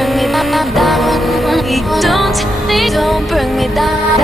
bring me down. Don't, don't bring me down.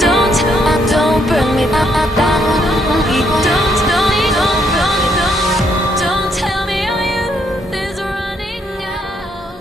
Don't, don't bring me down. Don't, don't, don't, don't, don't tell me youth is running out.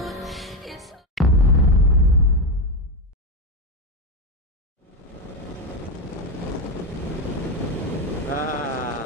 Ah.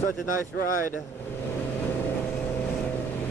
Such a nice ride.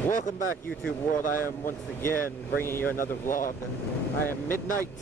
Welcome back, YouTube world. I am once again bringing you another vlog. And I am Midnight.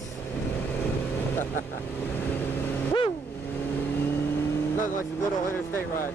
Woo! Nothing like some good old interstate ride.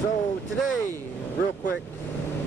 So today, real quick,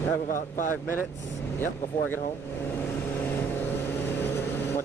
I have about five minutes, yep, before I get home.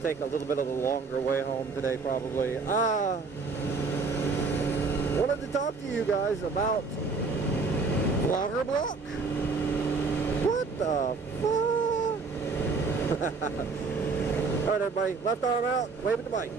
Take a little bit of a longer way home today, probably. Ah, wanted to talk to you guys about Vlogger Block. What the fuck? All right, everybody, left arm out, wave at the mic.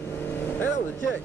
Hey, that was a chick.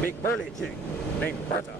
Big burly chick named Bertha.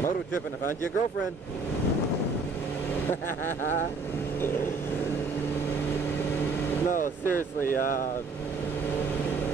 Moto tripping to find you a girlfriend. no, seriously, uh,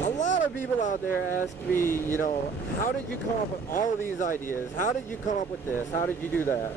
a lot of people out there ask me, you know, how did you come up with all of these ideas? How did you come up with this? How did you do that?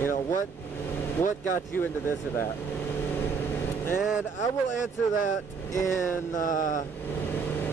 You know, what, what got you into this or that? And I will answer that in uh,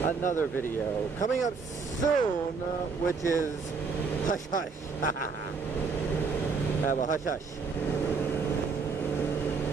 another video coming up soon, which is hush hush. Have a hush hush.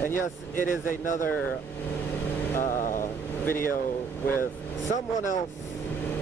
And yes, it is another uh, video with someone else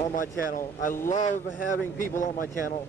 on my channel. I love having people on my channel.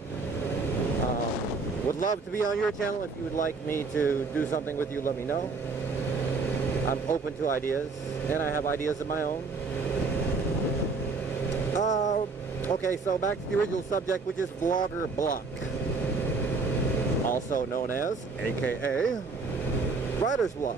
Um, would love to be on your channel. If you would like me to do something with you, let me know. I'm open to ideas, and I have ideas of my own. Uh, okay, so back to the original subject, which is Vlogger Block. Also known as, aka, Writer's Block.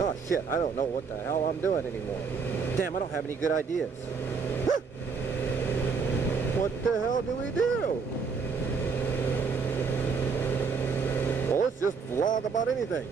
Oh shit, I don't know what the hell I'm doing anymore. Damn, I don't have any good ideas. Huh. What the hell do we do? Well, let's just vlog about anything.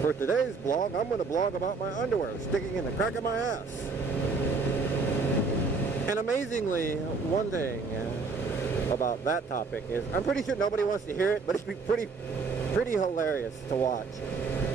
For today's blog, I'm going to blog about my underwear sticking in the crack of my ass. And amazingly, one thing about that topic is, I'm pretty sure nobody wants to hear it, but it's pretty, pretty hilarious to watch.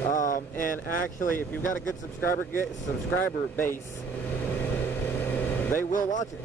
Um, and actually, if you've got a good subscriber get, subscriber base, they will watch it.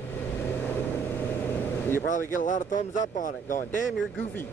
You probably get a lot of thumbs up on it, going, "Damn, you're goofy."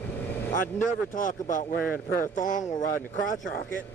I'd never talk about wearing a pair of thong or riding a crotch rocket.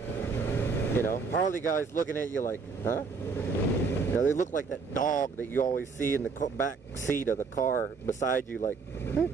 You know, Harley guys looking at you like, huh? You know, they look like that dog that you always see in the back seat of the car beside you, like, huh?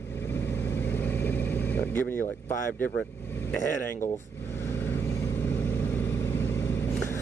Giving you like five different head angles.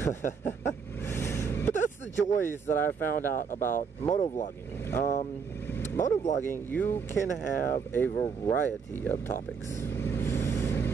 but that's the joys that I found out about motovlogging. Um, motovlogging, you can have a variety of topics.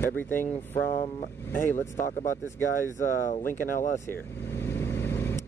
Everything from, hey, let's talk about this guy's uh, Lincoln LS here.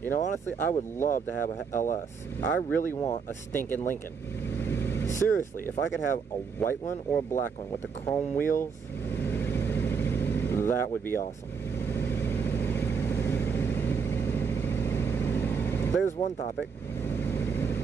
You know, honestly, I would love to have a LS. I really want a stinking Lincoln. Seriously, if I could have a white one or a black one with the chrome wheels, that would be awesome. There's one topic.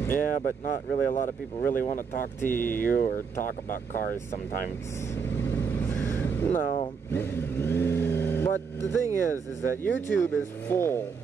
Yeah, but not really a lot of people really want to talk to you or talk about cars sometimes. No. But the thing is, is that YouTube is full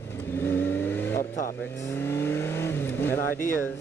of topics and ideas.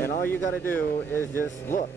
And all you got to do is just look.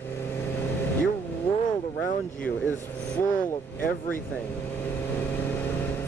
Your world around you is full of everything.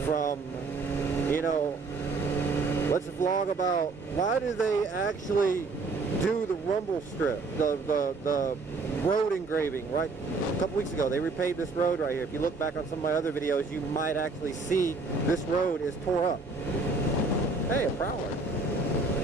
From, you know, let's vlog about why do they actually do the rumble strip, the, the, the road engraving, right? A couple weeks ago, they repaved this road right here. If you look back on some of my other videos, you might actually see this road is tore up. Hey, a prowler.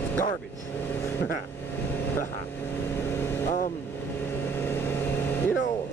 It's garbage. um, you know,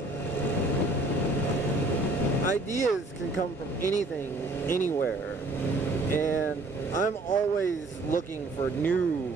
ideas can come from anything, anywhere. And I'm always looking for new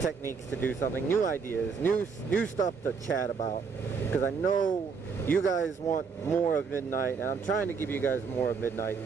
techniques to do something, new ideas, new new stuff to chat about. Because I know you guys want more of Midnight, and I'm trying to give you guys more of Midnight.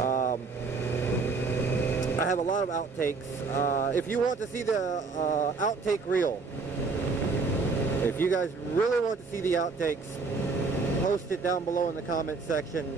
Um, I have a lot of outtakes. Uh, if you want to see the uh, outtake reel, if you guys really want to see the outtakes, post it down below in the comment section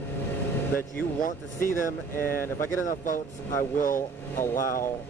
that you want to see them and if I get enough votes I will allow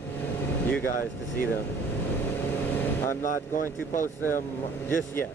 you guys to see them. I'm not going to post them just yet.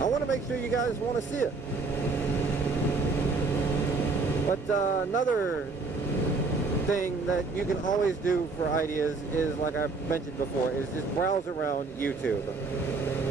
I want to make sure you guys want to see it. But uh, another thing that you can always do for ideas is, like I mentioned before, is just browse around YouTube.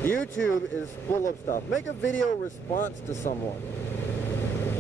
YouTube is full of stuff. Make a video response to someone.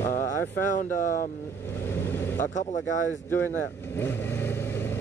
Uh, I found um, a couple of guys doing that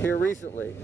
here recently.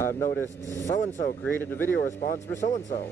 I've noticed so-and-so created a video response for so-and-so.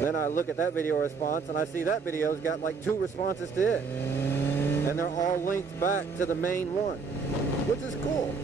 Then I look at that video response and I see that video's got like two responses to it. And they're all linked back to the main one, which is cool.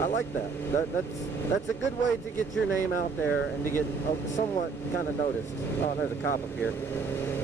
I like that. that that's that's a good way to get your name out there and to get uh, somewhat kind of noticed. Oh, there's a cop up here.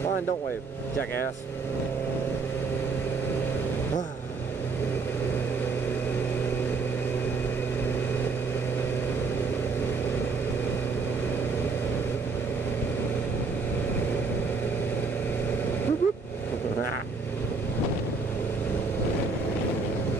Fine, don't wave, jackass.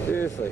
Seriously.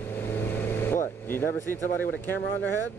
What? You never seen somebody with a camera on their head?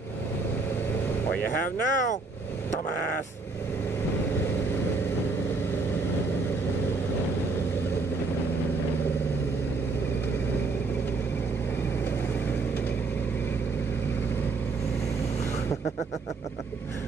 Well, you have now, dumbass.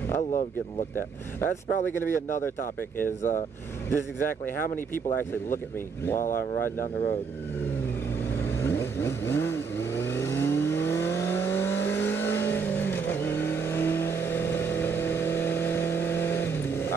I love getting looked at. That's probably going to be another topic is uh, just exactly how many people actually look at me while I'm riding down the road.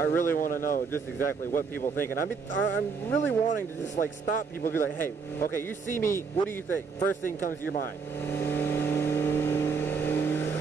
I really want to know just exactly what people think, and I'm I'm really wanting to just like stop people be like, hey, okay, you see me, what do you think? First thing comes to your mind.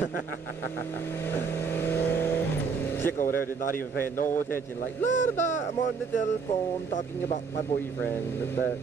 Chick over there did not even pay no attention. Like, la da da, I'm on the telephone talking about my boyfriend. That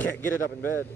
can't get it up in bed.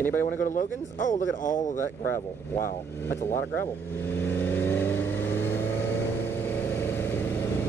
Anybody want to go to Logan's? Oh, look at all of that gravel. Wow, that's a lot of gravel.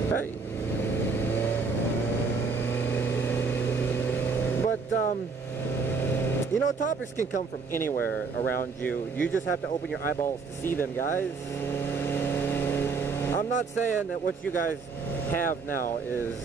Hey. But, um, you know, topics can come from anywhere around you. You just have to open your eyeballs to see them, guys. I'm not saying that what you guys have now is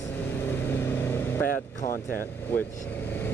bad content, which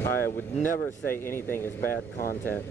I would never say anything is bad content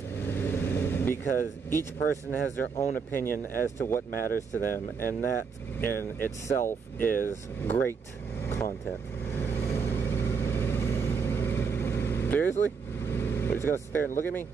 because each person has their own opinion as to what matters to them, and that in itself is great content. Seriously? You're just gonna sit there and look at me?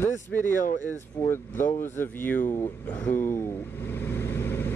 This video is for those of you who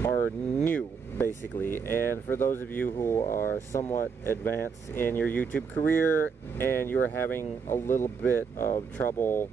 are new, basically, and for those of you who are somewhat advanced in your YouTube career and you're having a little bit of trouble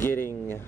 getting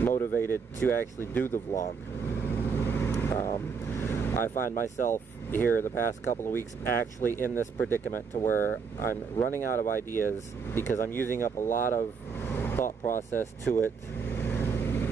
motivated to actually do the vlog. Um, I find myself here the past couple of weeks actually in this predicament to where I'm running out of ideas because I'm using up a lot of thought process to it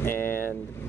and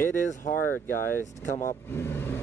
it is hard guys to come up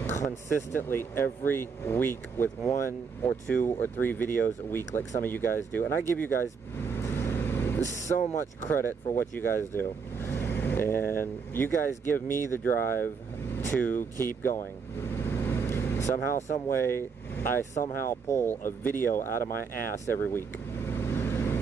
consistently every week with one or two or three videos a week like some of you guys do. And I give you guys so much credit for what you guys do. And you guys give me the drive to keep going. Somehow some way I somehow pull a video out of my ass every week.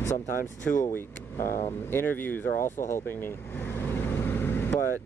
Sometimes two a week. Um, interviews are also helping me. But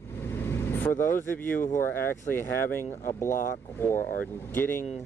for those of you who are actually having a block or are getting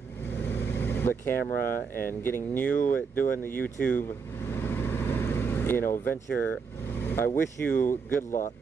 the camera and getting new at doing the YouTube you know venture I wish you good luck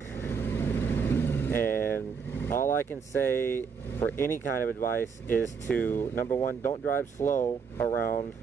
And all I can say for any kind of advice is to number one, don't drive slow around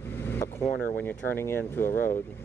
a corner when you're turning into a road.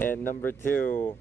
and number two,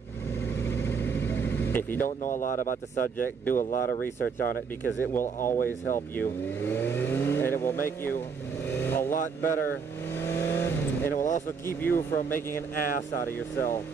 if you don't know a lot about the subject, do a lot of research on it because it will always help you. And it will make you a lot better. And it will also keep you from making an ass out of yourself.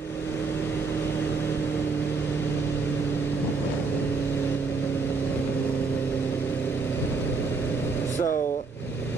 So,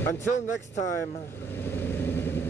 until next time,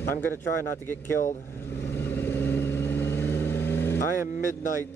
I'm going to try not to get killed. I am Midnight,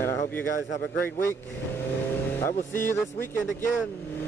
and I hope you guys have a great week. I will see you this weekend again.